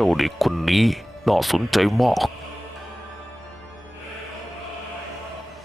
เจ้าเด็กคนนี้น่าสนใจมาก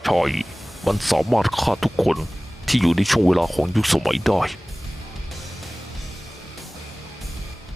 ใช่มันสามารถฆ่าทุกคนที่อยู่ในช่วงเวลาของยุคสมัยได้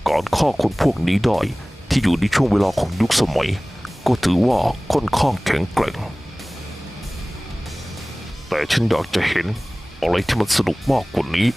การฆ่าคนพวกนี้ได้ที่อยู่ในช่วงเวลาของยุคสมัย ก็ถือว่าค่อนข้างแข็งแกร่ง แต่ฉันอยากจะเห็นอะไรที่มันสนุกมากกว่านี้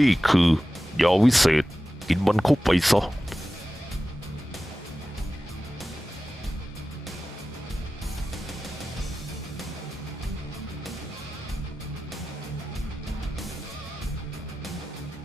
นี่คือยาวิเศษ กินมันเข้าไปซะ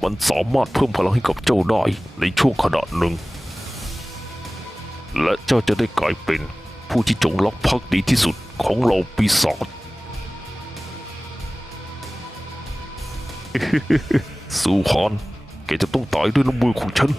มันสามารถเพิ่มพลังให้กับเจ้าได้ในช่วงขณะหนึ่ง และเจ้าจะได้กลายเป็นผู้ที่จงรักภักดีที่สุดของเราปีศาจ สู้คอนแกจะต้องตายด้วยน้ำมือของฉัน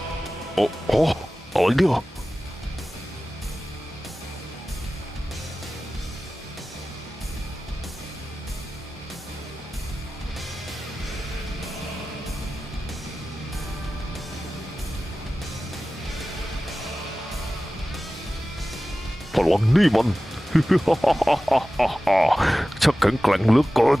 เหลือเกิน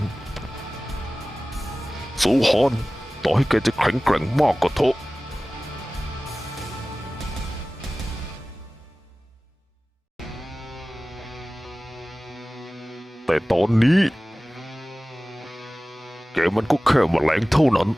สูฮอนต่อให้แกจะ แข็งแกร่งมากก็เถอะ แต่ตอนนี้ แกมันก็แค่แมลงเท่านั้น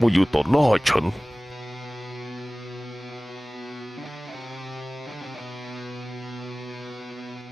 มาอยู่ต่อหน้าฉัน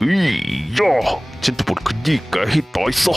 อีย่าฉันจะปลดขยี้แกให้ตายซะ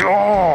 ย่า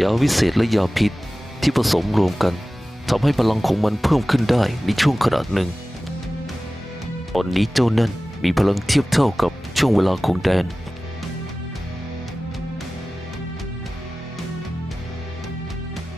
ยาวิเศษและยาพิษที่ผสมรวมกันทำให้พลังของมันเพิ่มขึ้นได้ในช่วงขนาดหนึ่ง ตอนนี้เจ้านั่นมีพลังเทียบเท่ากับช่วงเวลาของแดน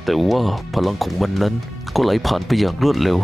แต่ว่าพลังของมันนั้นก็ไหลผ่านไปอย่างรวดเร็ว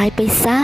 ตายไปซะ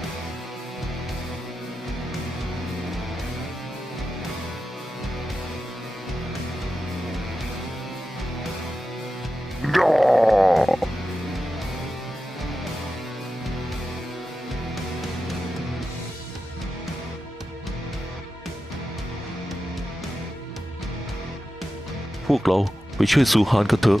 วกเราไปช่วยสูฮานกันเถอะ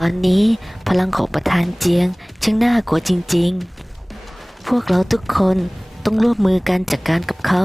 ตอนนี้พลังของประธานเจียงช่างน่ากลัวจริงๆ พวกเราทุกคนต้องร่วมมือกันจัดการกับเขา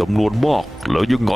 จำนวนมากแล้วยังไง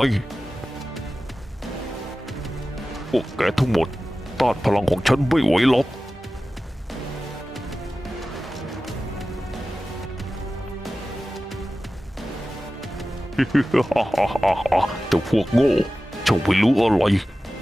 พวกแกทั้งหมดต้านพลังของฉันไม่ไหวหรอกเจ้าพวกโง่เจ้าไม่รู้อะไร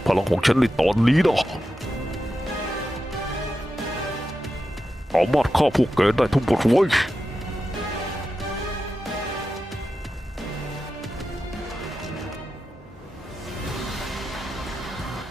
พลังของฉันในตอนนี้นะสามารถฆ่าพวกแกได้ทั้งหมดเว้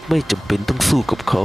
ไม่จำเป็นต้องสู้กับเขา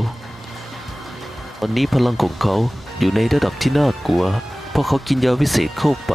ตอนนี้พลังของเขาอยู่ในระดับที่น่ากลัว เพราะเขากินยาวิเศษเข้าไป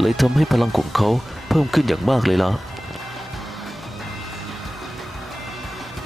เลยทำให้พลังของเขาเพิ่มขึ้นอย่างมากเลยล่ะ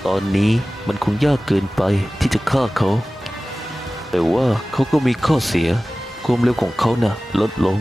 ตอนนี้มันคงยากเกินไปที่จะฆ่าเขา แต่ว่าเขาก็มีข้อเสีย ความเร็วของเขาน่ะลดลง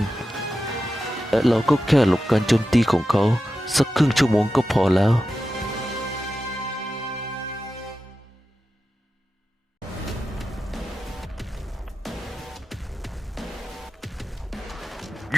และเราก็แค่หลบการโจมตีของเขาสักครึ่งชั่วโมงก็พอแล้ว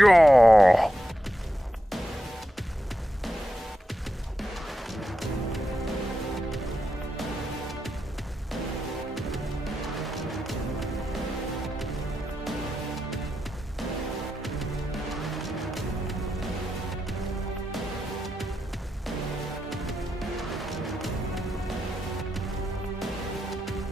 ย่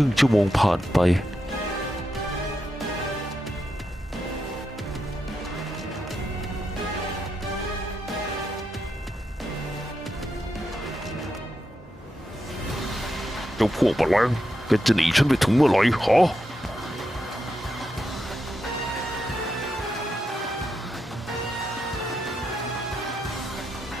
รึ่งชั่วโมงผ่านไป เจ้าพวกแมลงแกจะหนีฉันไปถึงเมื่อไหร่ฮะ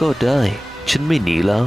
ก็ได้ ฉันไม่หนีแล้ว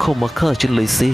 เข้ามาฆ่าฉันเลยสิ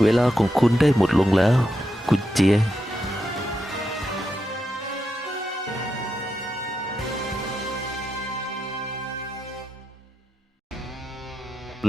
เวลาของคุณได้หมดลงแล้ว คุณเจียง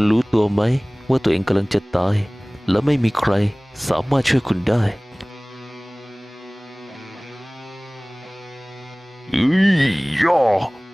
รู้ตัวไหมว่าตัวเองกำลังจะตาย และไม่มีใครสามารถช่วยคุณได้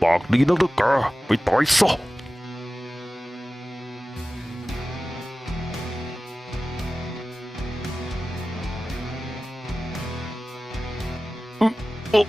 ปากดีนักนะแกไปตายซะอึ๊ะโอ๊ะ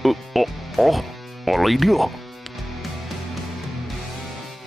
เอ๊ะอ๋ออ๋ออะไรเนี่ย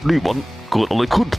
นี่มันเกิดอะไรขึ้น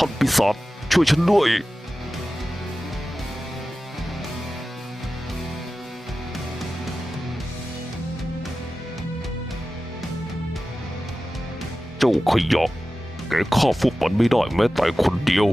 ท่านปีศาจช่วยฉันด้วย เจ้าขยะแกฆ่าพวกมันไม่ได้แม้แต่คนเดียว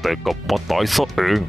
แต่กลับมาตายซะเอง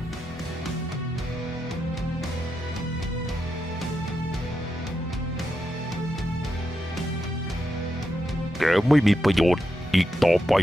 แกไม่มีประโยชน์อีกต่อไป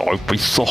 ตายไปซะ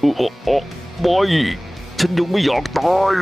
โออเออเออไม่ฉันยังไม่อยากตาย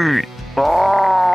อ้า